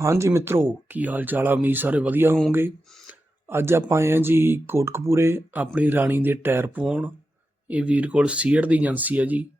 ਹਾਂਜੀ ਮਿੱਤਰੋ, ਕੀ ਹਾਲ ਚਾਲ ਆ? ਉਮੀਦ ਸਾਰੇ ਵਧੀਆ ਹੋਵੋਗੇ। ਅੱਜ ਆਪਾਂ ਆਏ ਹਾਂ ਜੀ ਕੋਟਕਪੂਰੇ, ਆਪਣੀ ਰਾਣੀ ਦੇ ਟਾਇਰ ਪਵਾਉਣ। ਇਹ ਵੀਰ ਕੋਲ ਸੀਅਰ ਦੀ ਏਜੰਸੀ ਹੈ ਜੀ।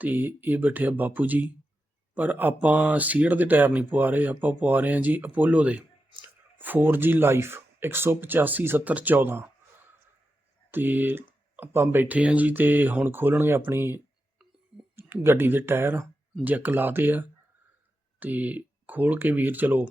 ਤੇ ਇਹ ਬੈਠੇ ਆ ਬਾਪੂ ਜੀ। ਪਰ ਆਪਾਂ ਸੀਅਰ ਦੇ ਟਾਇਰ ਨਹੀਂ ਪਵਾ ਰਹੇ, ਆਪਾਂ ਪਵਾ ਰਹੇ ਹਾਂ ਜੀ ਅਪੋਲੋ ਦੇ। 4G ਲਾਈਫ 185 70 14 ਤੇ ਆਪਾਂ ਬੈਠੇ ਹਾਂ ਜੀ ਤੇ ਹੁਣ ਖੋਲਣਗੇ ਆਪਣੀ ਗੱਡੀ ਦੇ ਟਾਇਰ, ਜੈਕ ਲਾਤੇ ਆ। ਤੇ ਖੋਲ ਕੇ ਵੀਰ, ਚਲੋ,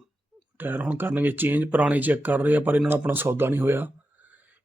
ਟਾਇਰ ਹੁਣ ਕਰਨਗੇ ਚੇਂਜ ਪੁਰਾਣੇ ਚੈੱਕ ਕਰ ਰਹੇ ਆ, ਪਰ ਇਹਨਾਂ ਨਾਲ ਆਪਣਾ ਸੌਦਾ ਨਹੀਂ ਹੋਇਆ।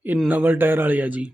ਇਹ ਨਵਲ ਟਾਇਰ ਵਾਲੇ ਆ ਜੀ।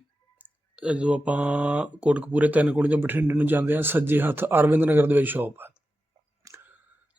ਜਦੋਂ ਆਪਾਂ ਕੋਟਕਪੂਰੇ ਤਿੰਨ ਕੁੜੀ ਤੋਂ ਬਠਿੰਡੇ ਨੂੰ ਜਾਂਦੇ ਆ, ਸੱਜੇ ਹੱਥ ਅਰਵਿੰਦ ਨਗਰ ਦੇ ਵਿੱਚ ਸ਼ਾਪ ਆ।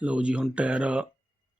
ਲਓ ਜੀ, ਹੁਣ ਟਾਇਰ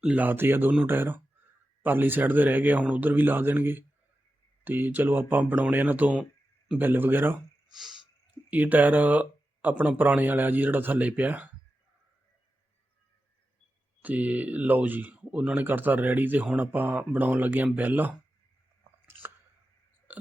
ਲਾਤੇ ਆ ਦੋਨੋਂ ਟਾਇਰ। ਪਰਲੀ ਸਾਈਡ ਦੇ ਰਹਿ ਗਏ ਹੁਣ ਉਧਰ ਵੀ ਲਾ ਦੇਣਗੇ। ਤੇ ਚਲੋ, ਆਪਾਂ ਬਣਾਉਣੇ ਇਹਨਾਂ ਤੋਂ ਬਿੱਲ ਵਗੈਰਾ। ਇਹ ਟਾਇਰ ਆਪਣਾ ਪੁਰਾਣੇ ਵਾਲਾ ਜੀ, ਜਿਹੜਾ ਥੱਲੇ ਪਿਆ। ਤੇ ਲਓ ਜੀ, ਉਹਨਾਂ ਨੇ ਕਰਤਾ ਰੈਡੀ ਤੇ ਹੁਣ ਆਪਾਂ ਬਣਾਉਣ ਲੱਗੇ ਆਂ ਬਿੱਲ।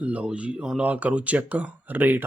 ਲਓ ਜੀ, ਹੁਣ ਆ ਕਰੋ ਚੈੱਕ ਰੇਟ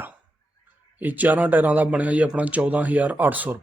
ਇਹ ਚਾਰਾਂ ਟਾਇਰਾਂ ਦਾ ਬਣਿਆ ਜੀ ਆਪਣਾ 14800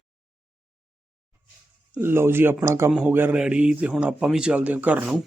ਲਓ ਜੀ, ਆਪਣਾ ਕੰਮ ਹੋ ਗਿਆ ਰੈਡੀ ਤੇ ਹੁਣ ਆਪਾਂ ਵੀ ਚੱਲਦੇ ਹਾਂ ਘਰ ਨੂੰ।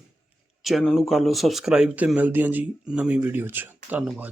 ਚੈਨਲ ਨੂੰ ਕਰ ਲਓ ਸਬਸਕ੍ਰਾਈਬ ਤੇ ਮਿਲਦੇ ਹਾਂ ਜੀ ਨਵੀਂ ਵੀਡੀਓ 'ਚ। ਧੰਨਵਾਦ।